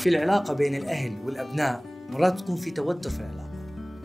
في العلاقة بين الأهل والأبناء مرات تكون في توتر في العلاقة.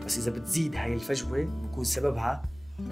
بس إذا بتزيد هاي الفجوة بكون سببها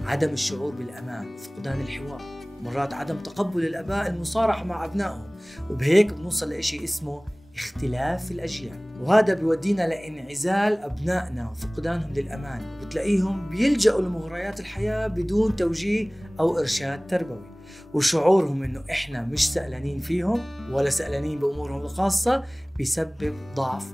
عدم الشعور بالأمان فقدان الحوار. مرات عدم تقبل الآباء المصارحة مع أبنائهم. وبهيك بنوصل لإشي اسمه اختلاف الأجيال. وهذا بيودينا لانعزال أبنائنا وفقدانهم للأمان. بتلاقيهم بيلجأوا لمغريات الحياة بدون توجيه أو إرشاد تربوي. وشعورهم إنه إحنا مش سألانين فيهم ولا سألانين بأمورهم الخاصة بيسبب ضعف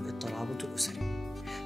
الترابط الأسري.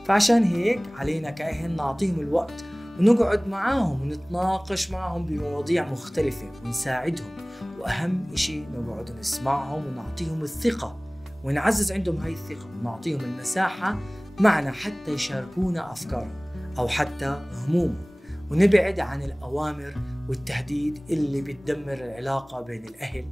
فعشان هيك علينا كأهل نعطيهم الوقت ونقعد معاهم ونتناقش معهم بمواضيع مختلفة ونساعدهم. وأهم إشي نقعد نسمعهم ونعطيهم الثقة ونعزز عندهم هاي الثقة ونعطيهم المساحة معنا حتى يشاركونا أفكارهم أو حتى همومهم. ونبعد عن الأوامر والتهديد اللي بتدمر العلاقة بين الأهل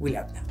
والأبناء.